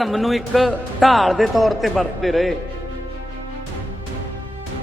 ਧਰਮ ਨੂੰ ਇੱਕ ਢਾਲ ਦੇ ਤੌਰ ਤੇ ਵਰਤਦੇ ਰਹੇ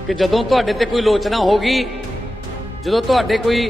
ਕਿ ਜਦੋਂ ਤੁਹਾਡੇ ਤੇ ਕੋਈ ਲੋਚਨਾ ਹੋਗੀ ਜਦੋਂ ਤੁਹਾਡੇ ਕੋਈ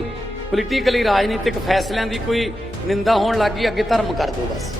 ਪੋਲੀਟੀਕਲੀ ਰਾਜਨੀਤਿਕ ਫੈਸਲਿਆਂ ਦੀ ਕੋਈ ਨਿੰਦਾ ਹੋਣ ਲੱਗੀ ਅੱਗੇ ਧਰਮ ਕਰ ਦਿਓ ਬਸ।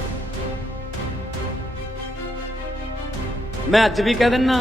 ਮੈਂ ਅੱਜ ਵੀ ਕਹਿ ਦਿੰਨਾ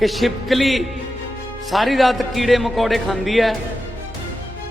ਕਿ ਛਿਪਕਲੀ ਸਾਰੀ ਰਾਤ ਕੀੜੇ ਮਕੌੜੇ ਖਾਂਦੀ ਹੈ,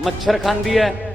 ਮੱਛਰ ਖਾਂਦੀ ਹੈ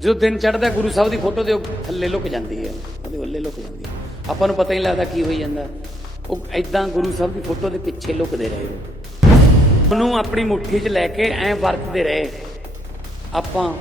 ਜਦੋਂ ਦਿਨ ਚੜ੍ਹਦਾ, ਗੁਰੂ ਸਾਹਿਬ ਦੀ ਫੋਟੋ ਦੇ ਥੱਲੇ ਲੁਕ ਜਾਂਦੀ ਹੈ। ਉਹਦੇ ਉੱਲੇ ਲੁਕ ਜਾਂਦੀ ਹੈ। ਆਪਾਂ ਨੂੰ ਪਤਾ ਹੀ ਨਹੀਂ ਲੱਗਦਾ ਕੀ ਹੋਈ ਜਾਂਦਾ। ਉਹ ਐਦਾਂ ਗੁਰੂ ਸਾਹਿਬ ਦੀ ਫੋਟੋ ਦੇ ਪਿੱਛੇ ਲੁਕਦੇ ਰਹੇ ਉਹਨੂੰ ਆਪਣੀ ਮੁੱਠੀ 'ਚ ਲੈ ਕੇ ਐਂ ਵਰਤਦੇ ਰਹੇ। ਆਪਾਂ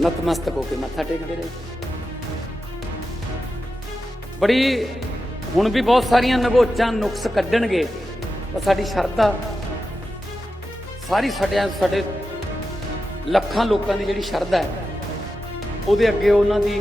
ਨਤਮਸਤਕ ਹੋ ਕੇ ਮੱਥਾ ਟੇਕਦੇ ਰਹੇ। ਬੜੀ, ਹੁਣ ਵੀ ਬਹੁਤ ਸਾਰੀਆਂ ਨਗੋਚਾਂ ਨੁਕਸ ਕੱਢਣਗੇ, ਪਰ ਸਾਡੀ ਸ਼ਰਧਾ ਸਾਰੀ ਸਾਡੇ ਸਾਡੇ ਲੱਖਾਂ ਲੋਕਾਂ ਦੀ ਜਿਹੜੀ ਸ਼ਰਧਾ ਹੈ ਉਹਦੇ ਅੱਗੇ ਉਹਨਾਂ ਦੀ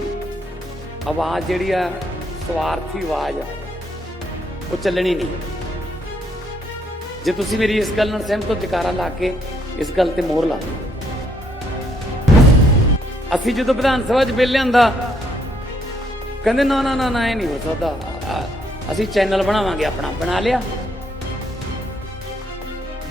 ਆਵਾਜ਼ ਜਿਹੜੀ ਆ, ਸਵਾਰਥੀ ਆਵਾਜ਼ ਆ, ਉਹ ਚੱਲਣੀ ਨਹੀਂ। ਜੇ ਤੁਸੀਂ ਮੇਰੀ ਇਸ ਗੱਲ ਨਾਲ ਸਹਿਮਤ ਹੋ, ਜਕਾਰਾ ਲਾ ਕੇ ਇਸ ਗੱਲ ਤੇ ਮੋਹਰ ਲਾ ਅਸੀਂ ਜਦੋਂ ਵਿਧਾਨ ਸਭਾ 'ਚ ਬਿੱਲ ਲਿਆਂਦਾ, ਕਹਿੰਦੇ ਨਾ ਨਾ ਨਾ ਨਾ, ਇਹ ਨਹੀਂ ਹੋ ਸਕਦਾ। ਅਸੀਂ ਚੈਨਲ ਬਣਾਵਾਂਗੇ, ਆਪਣਾ ਬਣਾ ਲਿਆ।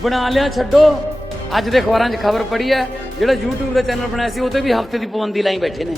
ਬਣਾ ਲਿਆ, ਛੱਡੋ। ਅੱਜ ਦੇ ਅਖਬਾਰਾਂ 'ਚ ਖਬਰ ਪੜੀ ਹੈ ਜਿਹੜਾ YouTube ਦਾ ਚੈਨਲ ਬਣਾਇਆ ਸੀ ਉਹ ਤੇ ਵੀ ਹਫ਼ਤੇ ਦੀ ਪਾਬੰਦੀ ਲਾਈ ਬੈਠੇ ਨੇ।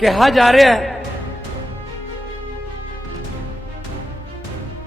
ਕਿਹਾ ਜਾ ਰਿਹਾ ਹੈ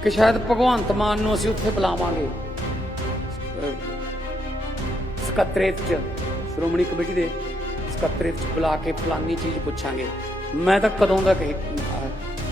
ਕਿ ਸ਼ਾਇਦ ਭਗਵੰਤ ਮਾਨ ਨੂੰ ਅਸੀਂ ਉੱਥੇ ਬੁਲਾਵਾਂਗੇ। ਸਕੱਤਰੇਤ ਚ, ਸ਼੍ਰੋਮਣੀ ਕਮੇਟੀ ਦੇ ਸਕੱਤਰੇਤ ਚ ਬੁਲਾ ਕੇ ਫਲਾਨੀ ਚੀਜ਼ ਪੁੱਛਾਂਗੇ। ਮੈਂ ਤਾਂ ਕਦੋਂ ਦਾ ਕਹੀ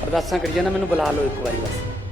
ਅਰਦਾਸਾਂ ਕਰੀ ਜਾਣਾ ਮੈਨੂੰ ਬੁਲਾ ਲਓ ਇੱਕ ਵਾਰੀ ਬਸ।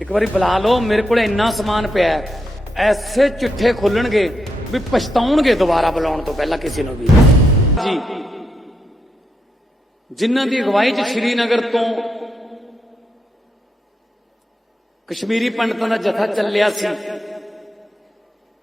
ਇੱਕ ਵਾਰੀ ਬੁਲਾ ਲਓ, ਮੇਰੇ ਕੋਲ ਇੰਨਾ ਸਮਾਨ ਪਿਆ ਐਸੇ ਚਿੱਠੇ ਖੋਲਣਗੇ ਵੀ ਪਛਤਾਉਣਗੇ ਦੁਬਾਰਾ ਬੁਲਾਉਣ ਤੋਂ ਪਹਿਲਾਂ ਕਿਸੇ ਨੂੰ ਵੀ। ਜੀ। ਜਿਨ੍ਹਾਂ ਦੀ ਅਗਵਾਈ 'ਚ ਸ਼੍ਰੀਨਗਰ ਤੋਂ ਕਸ਼ਮੀਰੀ ਪੰਡਤਾਂ ਦਾ ਜਥਾ ਚੱਲਿਆ ਸੀ,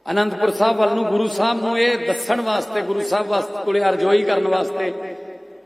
ਅਨੰਦਪੁਰ ਸਾਹਿਬ ਵੱਲ ਨੂੰ ਗੁਰੂ ਸਾਹਿਬ ਨੂੰ ਇਹ ਦੱਸਣ ਵਾਸਤੇ, ਗੁਰੂ ਸਾਹਿਬ ਵਾਸਤੇ ਕੋਲੇ ਅਰਜ਼ੋਈ ਕਰਨ ਵਾਸਤੇ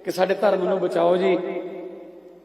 ਕਿ ਸਾਡੇ ਧਰਮ ਨੂੰ ਬਚਾਓ ਜੀ।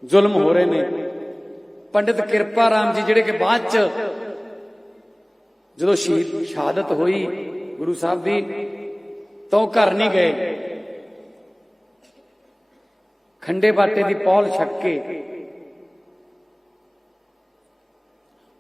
ਜ਼ੁਲਮ ਹੋ ਰਹੇ ਨੇ। ਪੰਡਿਤ ਕਿਰਪਾ ਰਾਮ ਜੀ ਜਿਹੜੇ ਕਿ ਬਾਅਦ ਚ ਜਦੋਂ ਸ਼ਹੀਦ ਸ਼ਹਾਦਤ ਹੋਈ, ਗੁਰੂ ਸਾਹਿਬ ਦੀ ਤਾਂ ਉਹ ਘਰ ਨਹੀਂ ਗਏ। ਖੰਡੇ ਬਾਟੇ ਦੀ ਪੌਲ ਛੱਕ ਕੇ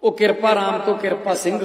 ਉਹ ਕਿਰਪਾ ਰਾਮ ਤੋਂ ਕਿਰਪਾ ਸਿੰਘ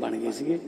ਬਣ ਗਏ ਸੀਗੇ।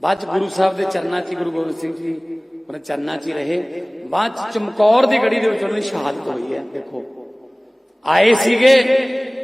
ਬਾਅਦ ਚ ਗੁਰੂ ਸਾਹਿਬ ਦੇ ਚਰਨਾਂ 'ਚ ਹੀ ਗੁਰੂ ਗੋਬਿੰਦ ਸਿੰਘ ਜੀ ਉਹਨਾਂ ਚਰਨਾਂ 'ਚ ਹੀ ਰਹੇ। ਬਾਅਦ ਚ ਚਮਕੌਰ ਦੀ ਗੜੀ ਦੇ ਵਿੱਚ ਉਹਨਾਂ ਦੀ ਸ਼ਹਾਦਤ ਹੋਈ ਹੈ, ਦੇਖੋ। ਆਏ ਸੀਗੇ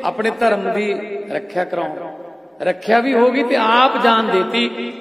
ਆਪਣੇ ਧਰਮ ਦੀ ਰੱਖਿਆ ਕਰਾਉ ਰੱਖਿਆ ਵੀ ਹੋ ਗਈ ਤੇ ਆਪ ਜਾਨ ਦੇਤੀ।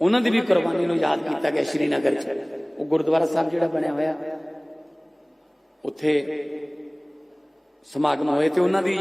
ਉਹਨਾਂ ਦੀ ਵੀ ਕੁਰਬਾਨੀ ਨੂੰ ਯਾਦ ਕੀਤਾ ਗਿਆ ਸ਼੍ਰੀਨਗਰ 'ਚ। ਉਹ ਗੁਰਦੁਆਰਾ ਸਾਹਿਬ ਜਿਹੜਾ ਬਣਿਆ ਹੋਇਆ ਉੱਥੇ ਸਮਾਗਮ ਹੋਏ ਤੇ ਉਹਨਾਂ ਦੀ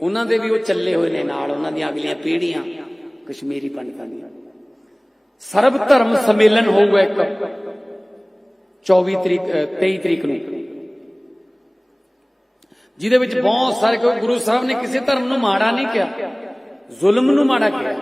ਉਹਨਾਂ ਦੇ ਵੀ ਉਹ ਚੱਲੇ ਹੋਏ ਨੇ ਨਾਲ ਉਹਨਾਂ ਦੀਆਂ ਅਗਲੀਆਂ ਪੀੜ੍ਹੀਆਂ ਕਸ਼ਮੀਰੀ ਪੰਡਤਾਂ ਦੀਆਂ। ਸਰਬ ਧਰਮ ਸੰਮੇਲਨ ਹੋਊਗਾ ਇੱਕ 24 ਤਰੀਕ ਅ, 23 ਤਰੀਕ ਨੂੰ। ਜਿਹਦੇ ਵਿੱਚ ਬਹੁਤ ਸਾਰੇ ਕਿਉਂਕਿ ਗੁਰੂ ਸਾਹਿਬ ਨੇ ਕਿਸੇ ਧਰਮ ਨੂੰ ਮਾੜਾ ਨਹੀਂ ਕਿਹਾ, ਜ਼ੁਲਮ ਨੂੰ ਮਾੜਾ ਕਿਹਾ।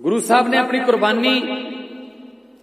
ਗੁਰੂ ਸਾਹਿਬ ਨੇ ਆਪਣੀ ਕੁਰਬਾਨੀ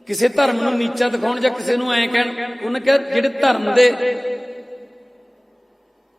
ਕਿਸੇ ਧਰਮ ਨੂੰ ਨੀਚਾ ਦਿਖਾਉਣ ਜਾਂ ਕਿਸੇ ਨੂੰ ਐਂ ਕਹਿਣ, ਉਹਨੇ ਕਿਹਾ ਜਿਹੜੇ ਧਰਮ ਦੇ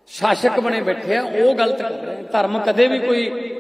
ਸ਼ਾਸਕ ਬਣੇ ਬੈਠੇ ਆ, ਉਹ ਗਲਤ ਕਰ ਰਹੇ ਧਰਮ ਕਦੇ ਵੀ ਕੋਈ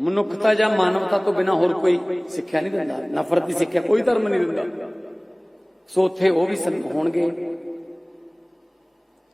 ਮਨੁੱਖਤਾ ਜਾਂ ਮਾਨਵਤਾ ਤੋਂ ਬਿਨਾ ਹੋਰ ਕੋਈ ਸਿੱਖਿਆ ਨਹੀਂ ਦਿੰਦਾ। ਨਫ਼ਰਤ ਦੀ ਸਿੱਖਿਆ ਕੋਈ ਧਰਮ ਨਹੀਂ ਦਿੰਦਾ। ਸੋ ਉੱਥੇ ਉਹ ਵੀ ਸਨ- ਹੋਣਗੇ।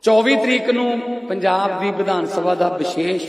24 ਤਰੀਕ ਨੂੰ ਪੰਜਾਬ ਦੀ ਵਿਧਾਨ ਸਭਾ ਦਾ ਵਿਸ਼ੇਸ਼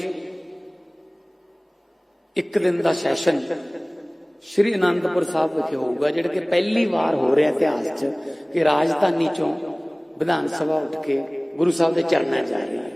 ਇੱਕ ਦਿਨ ਦਾ ਸੈਸ਼ਨ ਸ਼੍ਰੀ ਅਨੰਦਪੁਰ ਸਾਹਿਬ ਵਿਖੇ ਹੋਊਗਾ, ਜਿਹੜਾ ਕਿ ਪਹਿਲੀ ਵਾਰ ਹੋ ਰਿਹਾ ਇਤਿਹਾਸ 'ਚ ਕਿ ਰਾਜਧਾਨੀ ਚੋਂ ਵਿਧਾਨ ਸਭਾ ਉੱਠ ਕੇ ਗੁਰੂ ਸਾਹਿਬ ਦੇ ਚਰਨਾਂ 'ਚ ਆ ਰਹੀ ਹੈ।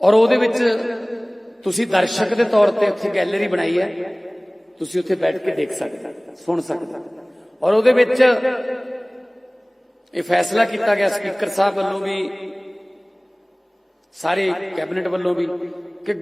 ਔਰ ਉਹਦੇ ਵਿੱਚ ਤੁਸੀਂ ਦਰਸ਼ਕ ਦੇ ਤੌਰ ਤੇ ਉੱਥੇ ਗੈਲਰੀ ਬਣਾਈ ਹੈ। ਤੁਸੀਂ ਉੱਥੇ ਬੈਠ ਕੇ ਦੇਖ ਸਕਦੇ ਸੁਣ ਸਕਦੇ ਔਰ ਉਹਦੇ ਵਿੱਚ ਇਹ ਫੈਸਲਾ ਕੀਤਾ ਗਿਆ ਸਪੀਕਰ ਸਾਹਿਬ ਵੱਲੋਂ ਵੀ, ਸਾਰੇ ਕੈਬਨਿਟ ਵੱਲੋਂ ਵੀ, ਕਿ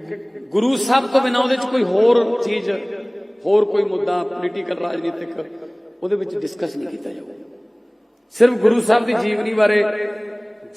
ਗੁਰੂ ਸਾਹਿਬ ਤੋਂ ਬਿਨਾਂ ਉਹਦੇ ਵਿੱਚ ਕੋਈ ਹੋਰ ਚੀਜ਼, ਹੋਰ ਕੋਈ ਮੁੱਦਾ ਪੋਲੀਟੀਕਲ ਰਾਜਨੀਤਿਕ, ਉਹਦੇ ਵਿੱਚ ਡਿਸਕਸ ਨਹੀਂ ਕੀਤਾ ਜਾਊਗਾ। ਸਿਰਫ ਗੁਰੂ ਸਾਹਿਬ ਦੀ ਜੀਵਨੀ ਬਾਰੇ,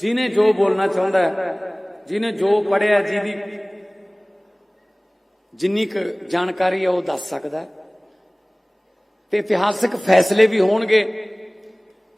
ਜਿਹਨੇ ਜੋ ਬੋਲਣਾ ਚਾਹੁੰਦਾ ਹੈ, ਜਿਹਨੇ ਜੋ ਪੜਿਆ ਜਿਹਦੀ ਜਿੰਨੀ ਕੁ ਜਾਣਕਾਰੀ ਹੈ ਉਹ ਦੱਸ ਸਕਦਾ ਹੈ। ਤੇ ਇਤਿਹਾਸਕ ਫੈਸਲੇ ਵੀ ਹੋਣਗੇ,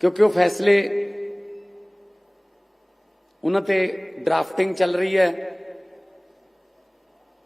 ਕਿਉਂਕਿ ਉਹ ਫੈਸਲੇ ਉਹਨਾਂ ਤੇ ਡਰਾਫਟਿੰਗ ਚੱਲ ਰਹੀ ਹੈ।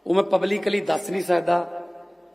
ਉਹ ਮੈਂ ਪਬਲਿਕਲੀ ਦੱਸ ਨਹੀਂ ਸਕਦਾ।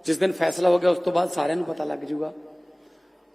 ਜਿਸ ਦਿਨ ਫੈਸਲਾ ਹੋ ਗਿਆ ਉਸ ਤੋਂ ਬਾਅਦ ਸਾਰਿਆਂ ਨੂੰ ਪਤਾ ਲੱਗ ਜਾਊਗਾ।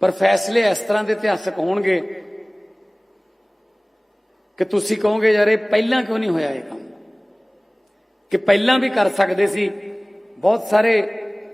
ਪਰ ਫੈਸਲੇ ਇਸ ਤਰ੍ਹਾਂ ਦੇ ਇਤਿਹਾਸਕ ਹੋਣਗੇ ਕਿ ਤੁਸੀਂ ਕਹੋਗੇ, ਯਾਰ ਇਹ ਪਹਿਲਾਂ ਕਿਉਂ ਨਹੀਂ ਹੋਇਆ ਇਹ ਕੰਮ? ਕਿ ਪਹਿਲਾਂ ਵੀ ਕਰ ਸਕਦੇ ਸੀ? ਬਹੁਤ ਸਾਰੇ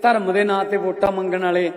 ਧਰਮ ਦੇ ਨਾਂ ਤੇ ਵੋਟਾਂ ਮੰਗਣ ਵਾਲੇ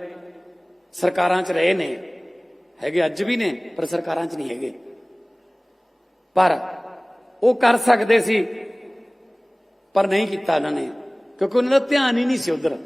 ਸਰਕਾਰਾਂ 'ਚ ਰਹੇ ਨੇ। ਹੈਗੇ ਅੱਜ ਵੀ ਨੇ, ਪਰ ਸਰਕਾਰਾਂ 'ਚ ਨਹੀਂ ਹੈਗੇ। ਪਰ ਉਹ ਕਰ ਸਕਦੇ ਸੀ, ਪਰ ਨਹੀਂ ਕੀਤਾ ਉਹਨਾਂ ਨੇ, ਕਿਉਂਕਿ ਉਹਨਾਂ ਦਾ ਧਿਆਨ ਹੀ ਨਹੀਂ ਸੀ ਉਧਰ।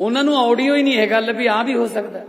ਉਹਨਾਂ ਨੂੰ ਆਡੀਓ ਹੀ ਨਹੀਂ ਹੈ ਗੱਲ ਵੀ ਆ ਵੀ ਹੋ ਸਕਦਾ।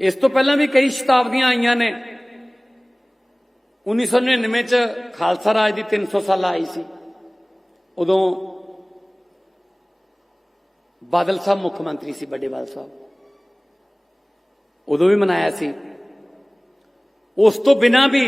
ਇਸ ਤੋਂ ਪਹਿਲਾਂ ਵੀ ਕਈ ਸ਼ਤਾਬਦੀਆਂ ਆਈਆਂ ਨੇ 1999 ਚ ਖਾਲਸਾ ਰਾਜ ਦੀ 300 ਸਾਲ ਆਈ ਸੀ। ਉਦੋਂ ਬਾਦਲ ਸਾਹਿਬ ਮੁੱਖ ਮੰਤਰੀ ਸੀ ਵੱਡੇ ਬਾਦਲ ਸਾਹਿਬ। ਉਦੋਂ ਵੀ ਮਨਾਇਆ ਸੀ। ਉਸ ਤੋਂ ਬਿਨਾ ਵੀ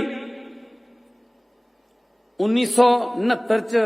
1969 ਚ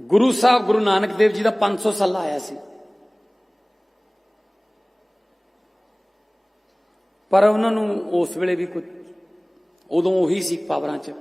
ਗੁਰੂ ਸਾਹਿਬ ਗੁਰੂ ਨਾਨਕ ਦੇਵ ਜੀ ਦਾ 500 ਸਾਲਾ ਆਇਆ ਸੀ। ਪਰ ਉਹਨਾਂ ਨੂੰ ਉਸ ਵੇਲੇ ਵੀ ਕੁਝ ਉਦੋਂ ਉਹੀ ਸੀ ਪਾਵਰਾਂ 'ਚ।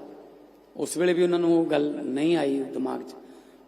ਉਸ ਵੇਲੇ ਵੀ ਉਹਨਾਂ ਨੂੰ ਉਹ ਗੱਲ ਨਹੀਂ ਆਈ ਦਿਮਾਗ 'ਚ।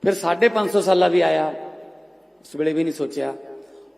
ਫਿਰ 550 ਸਾਲਾਂ ਵੀ ਆਇਆ, ਉਸ ਵੇਲੇ ਵੀ ਨਹੀਂ ਸੋਚਿਆ।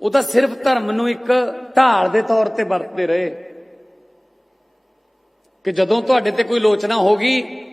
ਉਹ ਤਾਂ ਸਿਰਫ ਧਰਮ ਨੂੰ ਇੱਕ ਢਾਲ ਦੇ ਤੌਰ ਤੇ ਵਰਤਦੇ ਰਹੇ। ਕਿ ਜਦੋਂ ਤੁਹਾਡੇ ਤੇ ਕੋਈ ਲੋਚਨਾ ਹੋਗੀ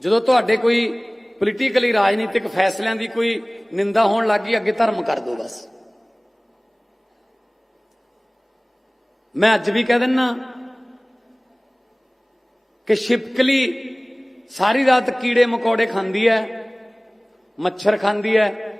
ਜਦੋਂ ਤੁਹਾਡੇ ਕੋਈ ਪੋਲੀਟੀਕਲੀ ਰਾਜਨੀਤਿਕ ਫੈਸਲਿਆਂ ਦੀ ਕੋਈ ਨਿੰਦਾ ਹੋਣ ਲੱਗੀ ਅੱਗੇ ਧਰਮ ਕਰ ਦਿਓ ਬਸ। ਮੈਂ ਅੱਜ ਵੀ ਕਹਿ ਦਿੰਨਾ ਕਿ ਛਿਪਕਲੀ ਸਾਰੀ ਰਾਤ ਕੀੜੇ ਮਕੌੜੇ ਖਾਂਦੀ ਹੈ, ਮੱਛਰ ਖਾਂਦੀ ਹੈ,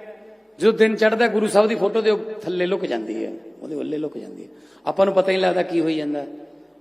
ਜਦੋਂ ਦਿਨ ਚੜਦਾ ਗੁਰੂ ਸਾਹਿਬ ਦੀ ਫੋਟੋ ਦੇ ਥੱਲੇ ਲੁਕ ਜਾਂਦੀ ਹੈ, ਉਹਦੇ ਵੱਲੇ ਲੁਕ ਜਾਂਦੀ ਹੈ। ਆਪਾਂ ਨੂੰ ਪਤਾ ਹੀ ਨਹੀਂ ਲੱਗਦਾ ਕੀ ਹੋਈ ਜਾਂਦਾ।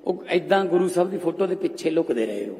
ਉਹ ਐਦਾਂ ਗੁਰੂ ਸਾਹਿਬ ਦੀ ਫੋਟੋ ਦੇ ਪਿੱਛੇ ਲੁਕਦੇ ਰਹੇ ਉਹ।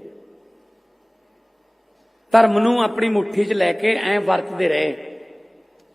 ਧਰਮ ਨੂੰ ਆਪਣੀ ਮੁੱਠੀ 'ਚ ਲੈ ਕੇ ਐ ਵਰਤਦੇ ਰਹੇ।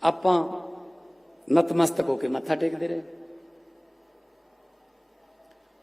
ਆਪਾਂ ਨਤਮਸਤਕ ਹੋ ਕੇ ਮੱਥਾ ਟੇਕਦੇ ਰਹੇ।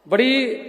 ਬੜੀ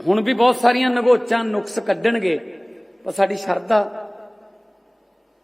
ਹੁਣ ਵੀ ਬਹੁਤ ਸਾਰੀਆਂ ਨਗੋਚਾਂ ਨੁਕਸ ਕੱਢਣਗੇ, ਪਰ ਸਾਡੀ ਸ਼ਰਧਾ,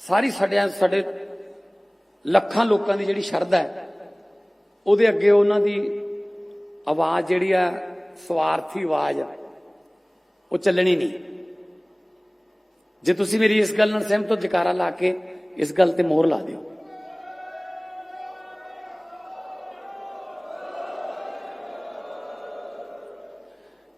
ਸਾਰੀ ਸਾਡੇ ਸਾਡੇ ਲੱਖਾਂ ਲੋਕਾਂ ਦੀ ਜਿਹੜੀ ਸ਼ਰਧਾ ਹੈ, ਉਹਦੇ ਅੱਗੇ ਉਹਨਾਂ ਦੀ ਆਵਾਜ਼ ਜਿਹੜੀ ਆ, ਸਵਾਰਥੀ ਆਵਾਜ਼ ਉਹ ਚੱਲਣੀ ਨਹੀਂ। ਜੇ ਤੁਸੀਂ ਮੇਰੀ ਇਸ ਗੱਲ ਨਾਲ ਸਹਿਮਤ ਹੋ, ਜਕਾਰਾ ਲਾ ਕੇ ਇਸ ਗੱਲ ਤੇ ਮੋਹਰ ਲਾ ਦਿਓ।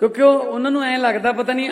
ਕਿਉਂਕਿ ਉਹਨਾਂ ਨੂੰ ਐ ਲੱਗਦਾ ਪਤਾ ਨਹੀਂ,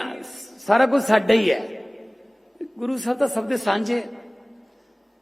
ਸਾਰਾ ਕੁਝ ਸਾਡਾ ਹੀ ਹੈ। ਗੁਰੂ ਸਾਹਿਬ ਤਾਂ ਸਭ ਦੇ ਸਾਂਝੇ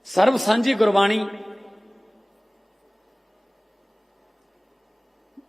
ਸਰਬ ਸਾਂਝੀ ਗੁਰਬਾਣੀ।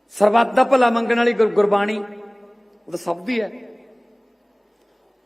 ਸਰਬੱਤ ਦਾ ਭਲਾ ਮੰਗਣ ਵਾਲੀ ਗੁਰ- ਗੁਰਬਾਣੀ, ਉਹ ਤਾਂ ਸਭ ਦੀ ਹੈ।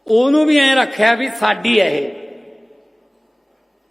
ਉਹਨੂੰ ਵੀ ਐ ਰੱਖਿਆ ਵੀ ਸਾਡੀ ਹੈ ਇਹ।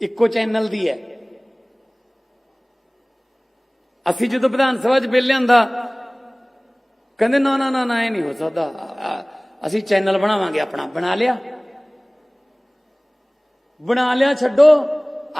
ਇੱਕੋ ਚੈਨਲ ਦੀ ਹੈ। ਅਸੀਂ ਜਦੋਂ ਵਿਧਾਨ ਸਭਾ 'ਚ ਬਿੱਲ ਲਿਆਂਦਾ ਕਹਿੰਦੇ, ਨਾ ਨਾ ਨਾ ਨਾ, ਇਹ ਨਹੀਂ ਹੋ ਸਕਦਾ। ਅਸੀਂ ਚੈਨਲ ਬਣਾਵਾਂਗੇ ਆਪਣਾ। ਬਣਾ ਲਿਆ। ਬਣਾ ਲਿਆ, ਛੱਡੋ।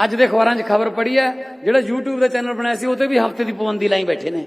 ਅੱਜ ਦੇ ਅਖਬਾਰਾਂ 'ਚ ਖਬਰ ਪੜੀ ਹੈ, ਜਿਹੜਾ YouTube ਦਾ ਚੈਨਲ ਬਣਾਇਆ ਸੀ, ਉਹ ਤੇ ਵੀ ਹਫ਼ਤੇ ਦੀ ਪਾਬੰਦੀ ਲਾਈ ਬੈਠੇ ਨੇ।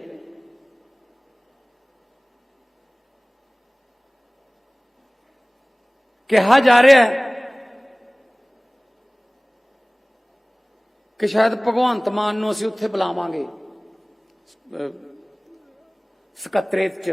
ਕਿਹਾ ਜਾ ਰਿਹਾ ਹੈ ਕਿ ਸ਼ਾਇਦ ਭਗਵੰਤ ਮਾਨ ਨੂੰ ਅਸੀਂ ਉੱਥੇ ਬੁਲਾਵਾਂਗੇ। ਸਕੱਤਰੇਤ ਚ,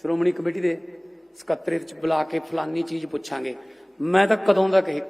ਸ਼੍ਰੋਮਣੀ ਕਮੇਟੀ ਦੇ ਸਕੱਤਰੇਤ ਚ ਬੁਲਾ ਕੇ ਫਲਾਨੀ ਚੀਜ਼ ਪੁੱਛਾਂਗੇ। ਮੈਂ ਤਾਂ ਕਦੋਂ ਦਾ ਕਹੀ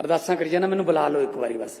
ਅਰਦਾਸਾਂ ਕਰੀ ਜਾਣਾ ਮੈਨੂੰ ਬੁਲਾ ਲਓ ਇੱਕ ਵਾਰੀ ਬਸ।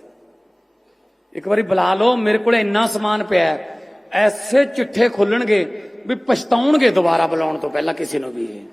ਇੱਕ ਵਾਰੀ ਬੁਲਾ ਲਓ, ਮੇਰੇ ਕੋਲ ਇੰਨਾ ਸਮਾਨ ਪਿਆ ਐਸੇ ਚਿੱਠੇ ਖੋਲਣਗੇ ਵੀ ਪਛਤਾਉਣਗੇ ਦੁਬਾਰਾ ਬੁਲਾਉਣ ਤੋਂ ਪਹਿਲਾਂ ਕਿਸੇ ਨੂੰ ਵੀ ਇਹ।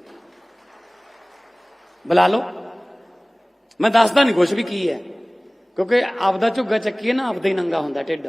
ਬੁਲਾ ਲਓ। ਮੈਂ ਦੱਸਦਾ ਨਹੀਂ ਕੁਛ ਵੀ ਕੀ ਹੈ। ਕਿਉਂਕਿ ਆਪਦਾ ਝੁੱਗਾ ਚੱਕੀਏ ਨਾ, ਆਪਦਾ ਹੀ ਨੰਗਾ ਹੁੰਦਾ ਢਿੱਡ।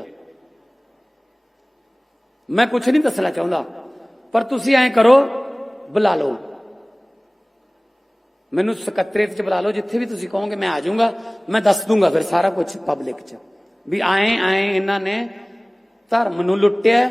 ਮੈਂ ਕੁਝ ਨਹੀਂ ਦੱਸਣਾ ਚਾਹੁੰਦਾ। ਪਰ ਤੁਸੀਂ ਐਂ ਕਰੋ, ਬੁਲਾ ਲਓ। ਮੈਨੂੰ ਸਕੱਤਰੇਤ ਚ ਬੁਲਾ ਲਓ, ਜਿੱਥੇ ਵੀ ਤੁਸੀਂ ਕਹੋਗੇ ਮੈਂ ਆ ਜਾਊਂਗਾ। ਮੈਂ ਦੱਸ ਦੂੰਗਾ ਫਿਰ ਸਾਰਾ ਕੁਝ ਪਬਲਿਕ ਚ। ਵੀ ਆਏ ਆਏ ਇਹਨਾਂ ਨੇ ਧਰਮ ਨੂੰ ਲੁੱਟਿਆ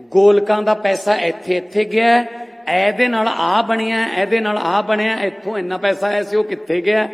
ਗੋਲਕਾਂ ਦਾ ਪੈਸਾ ਇੱਥੇ ਇੱਥੇ ਗਿਆ ਇਹਦੇ ਨਾਲ ਆ ਬਣਿਆ, ਇਹਦੇ ਨਾਲ ਆ ਬਣਿਆ। ਇੱਥੋਂ ਇੰਨਾ ਪੈਸਾ ਆਇਆ ਸੀ, ਉਹ ਕਿੱਥੇ ਗਿਆ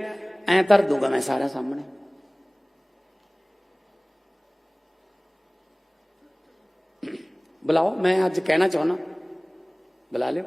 ਐਂ ਧਰ ਦੂੰਗਾ ਮੈਂ ਸਾਰਾ ਸਾਹਮਣੇ। ਬੁਲਾਓ, ਮੈਂ ਅੱਜ ਕਹਿਣਾ ਚਾਹੁੰਦਾ। ਬੁਲਾ ਲਿਓ।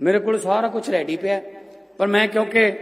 ਮੇਰੇ ਕੋਲ ਸਾਰਾ ਕੁਝ ਰੈਡੀ ਪਿਆ ਪਰ ਮੈਂ ਕਿਉਂਕਿ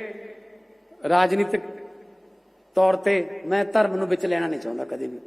ਰਾਜਨੀਤਿਕ ਤੌਰ ਤੇ ਮੈਂ ਧਰਮ ਨੂੰ ਵਿੱਚ ਲੈਣਾ ਨਹੀਂ ਚਾਹੁੰਦਾ ਕਦੇ ਵੀ।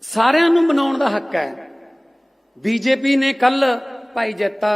ਸਾਰਿਆਂ ਨੂੰ ਬਣਾਉਣ ਦਾ ਹੱਕ ਹੈ। ਬੀਜੇਪੀ ਨੇ ਕੱਲ ਭਾਈ ਜੱਤਾ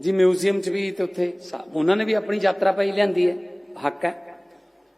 ਜੀ ਮਿਊਜ਼ੀਅਮ 'ਚ ਵੀ ਤੇ ਉੱਥੇ ਉਹਨਾਂ ਨੇ ਵੀ ਆਪਣੀ ਯਾਤਰਾ ਭਾਈ ਲਿਆਂਦੀ ਹੈ। ਹੱਕ ਹੈ।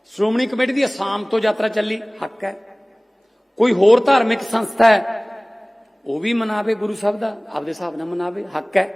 ਸ਼੍ਰੋਮਣੀ ਕਮੇਟੀ ਦੀ ਅਸਾਮ ਤੋਂ ਯਾਤਰਾ ਚੱਲੀ, ਹੱਕ ਹੈ। ਕੋਈ ਹੋਰ ਧਾਰਮਿਕ ਸੰਸਥਾ ਹੈ, ਉਹ ਵੀ ਮਨਾਵੇ ਗੁਰੂ ਸਾਹਿਬ ਦਾ, ਆਪਦੇ ਹਿਸਾਬ ਨਾਲ ਮਨਾਵੇ, ਹੱਕ ਹੈ।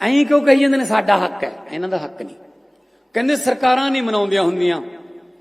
ਐਂ ਕਿਉਂ ਕਹੀ ਜਾਂਦੇ ਨੇ, ਸਾਡਾ ਹੱਕ ਹੈ, ਇਹਨਾਂ ਦਾ ਹੱਕ ਨਹੀਂ। ਕਹਿੰਦੇ ਸਰਕਾਰਾਂ ਨਹੀਂ ਮਨਾਉਂਦੀਆਂ ਹੁੰਦੀਆਂ,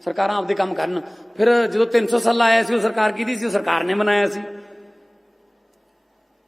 ਸਰਕਾਰਾਂ ਆਪਦੇ ਕੰਮ ਕਰਨ। ਫਿਰ ਜਦੋਂ 300 ਸਾਲ ਆਇਆ ਸੀ, ਉਹ ਸਰਕਾਰ ਕਿਹਦੀ ਸੀ? ਉਹ ਸਰਕਾਰ ਨੇ ਮਨਾਇਆ ਸੀ।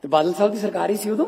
ਤੇ ਬਾਦਲ ਸਾਹਿਬ ਦੀ ਸਰਕਾਰ ਹੀ ਸੀ ਉਦੋਂ?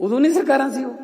ਉਦੋਂ ਨਹੀਂ ਸਰਕਾਰਾਂ ਸੀ ਉਹ।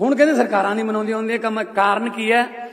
ਹੁਣ ਕਹਿੰਦੇ ਸਰਕਾਰਾਂ ਨਹੀਂ ਮਨਾਉਂਦੀਆਂ ਹੁੰਦੀਆਂ ਕੰਮ ਕਾਰਨ ਕੀ ਹੈ?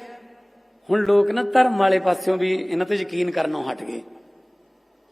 ਹੁਣ ਲੋਕ ਨਾ ਧਰਮ ਵਾਲੇ ਪਾਸਿਓਂ ਵੀ ਇਹਨਾਂ ਤੇ ਯਕੀਨ ਕਰਨੋਂ ਹਟ ਗਏ।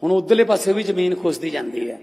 ਹੁਣ ਉਧਰਲੇ ਪਾਸੇ ਵੀ ਜ਼ਮੀਨ ਖੁਸਦੀ ਜਾਂਦੀ ਹੈ।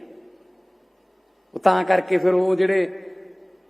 ਉਹ ਤਾਂ ਕਰਕੇ ਫਿਰ ਉਹ ਜਿਹੜੇ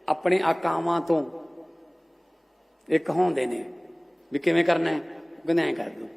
ਆਪਣੇ ਆਕਾਵਾਂ ਤੋਂ ਇੱਕ ਹੁੰਦੇ ਨੇ, ਵੀ ਕਿਵੇਂ ਕਰਨਾ ਹੈ? ਉਹ ਕਰ ਦੋ।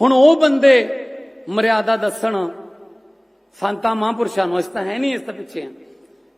ਹੁਣ ਉਹ ਬੰਦੇ ਮਰਿਆਦਾ ਦੱਸਣ, ਸੰਤਾਂ ਮਹਾਂਪੁਰਸ਼ਾਂ ਨੂੰ ਇਸ ਤਾਂ ਹੈ ਨਹੀਂ ਇਸ ਤਾਂ ਪਿੱਛੇ। ਆ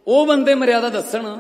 ਉਹ ਬੰਦੇ ਮਰਿਆਦਾ ਦੱਸਣ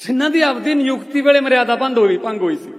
ਜਿਨ੍ਹਾਂ ਦੀ ਆਪਦੀ ਨਿਯੁਕਤੀ ਵੇਲੇ ਮਰਿਆਦਾ ਭੰਗ ਹੋਈ ਭੰਗ ਹੋਈ ਸੀ।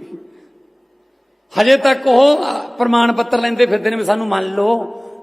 ਹਜੇ ਤੱਕ ਉਹ ਪ੍ਰਮਾਣ ਪੱਤਰ ਲੈਂਦੇ ਫਿਰਦੇ ਨੇ ਵੀ ਸਾਨੂੰ ਮੰਨ ਲਓ,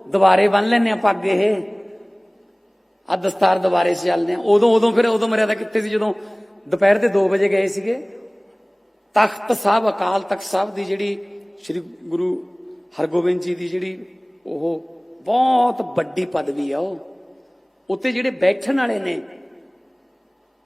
ਦੁਬਾਰੇ ਬੰਨ ਲੈਨੇ ਆ ਪੱਗ ਇਹ। ਆ ਦਸਤਾਰ ਦੁਬਾਰੇ ਸੇ ਚੱਲਦੇ ਆ ਉਦੋਂ ਉਦੋਂ ਫਿਰ ਉਦੋਂ ਮਰਿਆਦਾ ਕਿੱਥੇ ਸੀ? ਜਦੋਂ ਦੁਪਹਿਰ ਦੇ 2 ਵਜੇ ਗਏ ਸੀਗੇ, ਤਖਤ ਸਾਹਿਬ, ਅਕਾਲ ਤਖਤ ਸਾਹਿਬ ਦੀ ਜਿਹੜੀ ਸ੍ਰੀ ਗੁਰੂ ਹਰਗੋਬਿੰਦ ਜੀ ਦੀ ਜਿਹੜੀ ਉਹ ਬਹੁਤ ਵੱਡੀ ਪਦਵੀ ਆ ਉਹ। ਉੱਤੇ ਜਿਹੜੇ ਬੈਠਣ ਵਾਲੇ ਨੇ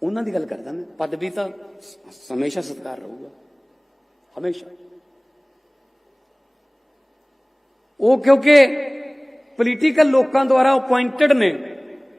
ਉਹਨਾਂ ਦੀ ਗੱਲ ਕਰਦਾ ਮੈਂ। ਪਦਵੀ ਤਾਂ ਹਮੇਸ਼ਾ ਸਤਿਕਾਰ ਰਹੂਗਾ। ਹਮੇਸ਼ਾ। ਉਹ ਕਿਉਂਕਿ ਪੋਲੀਟੀਕਲ ਲੋਕਾਂ ਦੁਆਰਾ ਅਪਾਇੰਟਡ ਨੇ,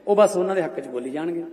ਉਹ ਬਸ ਉਹਨਾਂ ਦੇ ਹੱਕ 'ਚ ਬੋਲੀ ਜਾਣਗੇ।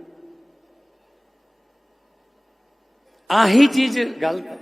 ਆਹੀ ਚੀਜ਼ ਗਲਤ ਹੈ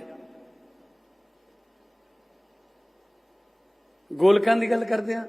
ਗੋਲਕਾਂ ਦੀ ਗੱਲ ਕਰਦੇ ਆ।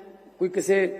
ਕੋਈ ਕਿਸੇ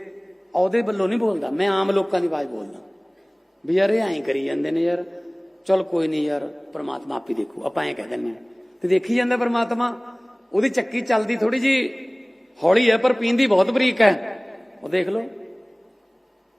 ਅਹੁਦੇ ਵੱਲੋਂ ਨਹੀਂ ਬੋਲਦਾ। ਮੈਂ ਆਮ ਲੋਕਾਂ ਦੀ ਆਵਾਜ਼ ਬੋਲਦਾ। ਵੀ ਯਾਰ ਇਹ ਐਂ ਕਰੀ ਜਾਂਦੇ ਨੇ ਯਾਰ। ਚਲ ਕੋਈ ਨਹੀਂ ਯਾਰ, ਪ੍ਰਮਾਤਮਾ ਹੀ ਦੇਖੂ। ਆਪਾਂ ਐਂ ਕਹਿ ਦਿੰਦੇ ਹਾਂ। ਤੇ ਦੇਖੀ ਜਾਂਦਾ ਪ੍ਰਮਾਤਮਾ? ਉਹਦੀ ਚੱਕੀ ਚੱਲਦੀ ਥੋੜੀ ਜੀ ਹੌਲੀ ਹੈ, ਪਰ ਪੀਂਦੀ ਬਹੁਤ ਬਰੀਕ ਹੈ। ਉਹ ਦੇਖ ਲਓ।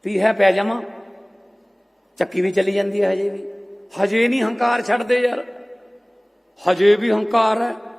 ਪੀ ਹੈ ਪੈ ਜਾਵਾਂ ਚੱਕੀ ਵੀ ਚਲੀ ਜਾਂਦੀ ਹੈ ਹਜੇ ਵੀ। ਹਜੇ ਨਹੀਂ ਹੰਕਾਰ ਛੱਡਦੇ ਯਾਰ। ਹਜੇ ਵੀ ਹੰਕਾਰ ਹੈ।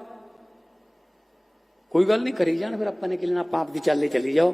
ਕੋਈ ਗੱਲ ਨਹੀਂ ਕਰੀ ਜਾਣ, ਫਿਰ ਆਪਾਂ ਨੇ ਕਿ ਲੈਣਾ ਆਪਾਂ ਆਪਦੀ ਚੱਲੇ ਚਲੀ ਜਾਓ।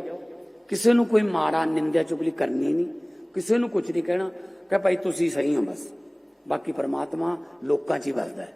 ਕਿਸੇ ਨੂੰ ਕੋਈ ਮਾਰਾ ਨਿੰਦਿਆ ਚੁਗਲੀ ਕਰਨੀ ਨਹੀਂ। ਕਿਸੇ ਨੂੰ ਕੁਝ ਨਹੀਂ ਕਹਿਣਾ। ਕਿ ਭਾਈ ਤੁਸੀਂ ਸਹੀ ਹੋ ਬਸ। ਬਾਕੀ ਪਰਮਾਤਮਾ ਲੋਕਾਂ 'ਚ ਹੀ ਵਸਦਾ ਹੈ।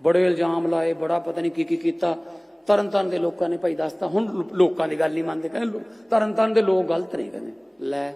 ਬੜੇ ਇਲਜ਼ਾਮ ਲਾਏ, ਬੜਾ ਪਤਾ ਨਹੀਂ ਕੀ ਕੀ ਕੀਤਾ। ਤਰਨਤਾਰਨ ਦੇ ਲੋਕਾਂ ਨੇ ਭਾਈ ਦੱਸਤਾ, ਹੁਣ ਲੋਕਾਂ ਦੀ ਗੱਲ ਨਹੀਂ ਮੰਨਦੇ। ਕਹਿੰਦੇ ਲੋ- ਤਰਨਤਾਰਨ ਦੇ ਲੋਕ ਗਲਤ ਨਹੀਂ ਕਹਿੰਦੇ। ਲੈ,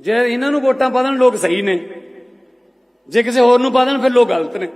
ਜੇ ਇਹਨਾਂ ਨੂੰ ਵੋਟਾਂ ਪਾ ਦੇਣ, ਲੋਕ ਸਹੀ ਨੇ। ਜੇ ਕਿਸੇ ਹੋਰ ਨੂੰ ਪਾ ਦੇਣ, ਫਿਰ ਲੋਕ ਗਲਤ ਨੇ।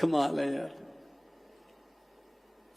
ਕਮਾਲ ਹੈ ਯਾਰ।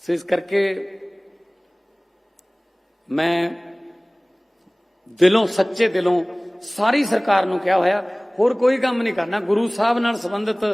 ਸੋ ਇਸ ਕਰਕੇ ਮੈਂ ਦਿਲੋਂ, ਸੱਚੇ ਦਿਲੋਂ ਸਾਰੀ ਸਰਕਾਰ ਨੂੰ ਕਿਹਾ ਹੋਇਆ, ਹੋਰ ਕੋਈ ਕੰਮ ਨਹੀਂ ਕਰਨਾ। ਗੁਰੂ ਸਾਹਿਬ ਨਾਲ ਸੰਬੰਧਿਤ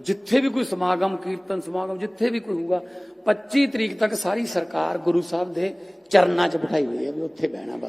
ਜਿੱਥੇ ਵੀ ਕੋਈ ਸਮਾਗਮ, ਕੀਰਤਨ ਸਮਾਗਮ, ਜਿੱਥੇ ਵੀ ਕੋਈ ਹੋਊਗਾ 25 ਤਰੀਕ ਤੱਕ ਸਾਰੀ ਸਰਕਾਰ ਗੁਰੂ ਸਾਹਿਬ ਦੇ ਚਰਨਾਂ 'ਚ ਬਿਠਾਈ ਹੋਈ ਹੈ ਵੀ ਉੱਥੇ ਬਹਿਣਾ ਬਸ।